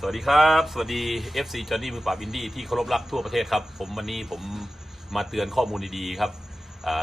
สวัสดีครับ สวัสดี FC จอห์นนี่มือปราบินดี้ที่เคารพรักทั่วประเทศครับ ผมวันนี้ผมมาเตือนข้อมูลดีๆครับ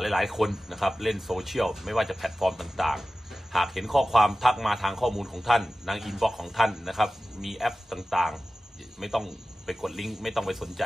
หลายๆคนนะครับเล่นโซเชียลไม่ว่าจะแพลตฟอร์มต่างๆ หากเห็นข้อความทักมาทางข้อมูลของท่านนางอินบ็อกของท่านนะครับ มีแอปต่างๆ ไม่ต้องไปกดลิงก์ไม่ต้องไปสนใจ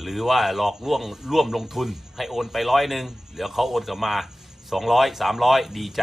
หรือว่าหลอกล่วงร่วมลงทุนให้โอนไปร้อยหนึ่งเดี๋ยวเขาโอนกลับมา 200 300 ดีใจ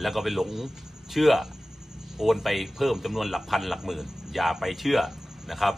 แล้วก็ไปหลงเชื่อ โอนไปเพิ่มจำนวนหลักพันหลักหมื่น อย่าไปเชื่อนะครับ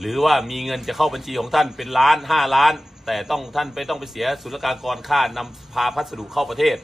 หรือว่ามีเงินจะเข้าบัญชีของท่านเป็นล้านห้าล้าน แต่ต้องท่านไปต้องไปเสียศุลกากรค่านำพาพัสดุเข้าประเทศ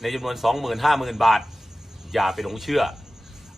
ในจำนวนสองหมื่นห้าหมื่นบาท อย่าไปหลงเชื่อ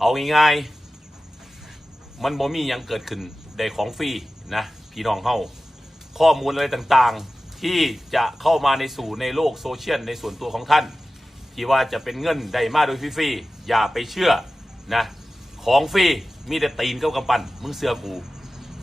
เอาง่ายๆมันบ่มียังเกิดขึ้นได้ของฟรีนะพี่น้องเฮาข้อมูลอะไรต่างๆ ที่จะเข้ามาในสู่ในโลกโซเชียลในส่วนตัวของท่าน ที่ว่าจะเป็นเงินได้มาโดยฟรีๆอย่าไปเชื่อ นะ ของฟรีมีแต่ตีนกับกำปั้นมึงเสือกู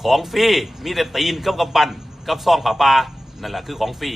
ของฟรีมีแต่ตีนกับกำปั้นกับซองผาปลานั่นแหละคือของฟรี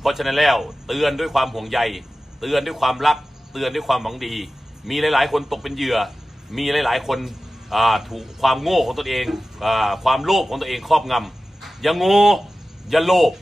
เพราะฉะนั้นแล้วเตือนด้วยความห่วงใย เตือนด้วยความรัก เตือนด้วยความหวังดี มีหลาย ๆ คนตกเป็นเหยื่อ มีหลาย ๆ คนถูกความโง่ของตัวเองอความโลภของตัวเองครอบงำอย่าโง่อย่าโลภ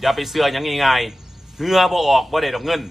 อย่าไปเสืออย่างง่ายๆเงือบ่ออกบ่ได้ดอกเงิน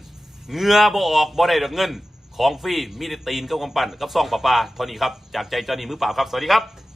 เงือบ่ออกบ่ได้ดอกเงิน ของฟรีมีดต่ตีนกับกำปั้นกับซ่องปลาปลาเท่านี้ครับจากใจเจ้าหนี้มือเปล่าครับสวัสดีครับ